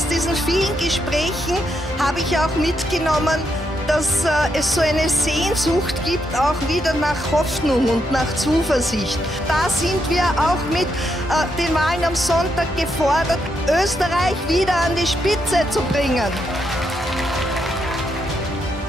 Aus diesen vielen Gesprächen habe ich auch mitgenommen, dass äh, es so eine Sehnsucht gibt, auch wieder nach Hoffnung und nach Zuversicht. Da sind wir auch mit äh, den Wahlen am Sonntag gefordert, Österreich wieder an die Spitze zu bringen.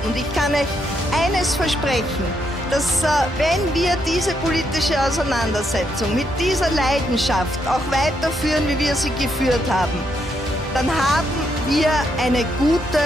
Und ich kann euch eines versprechen, dass äh, wenn wir diese politische Auseinandersetzung mit dieser Leidenschaft auch weiterführen, wie wir sie geführt haben, dann haben wir eine gute,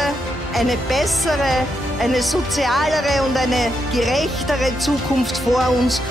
eine bessere, eine sozialere und eine gerechtere Zukunft vor uns.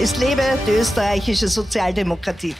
Es lebe die österreichische Sozialdemokratie.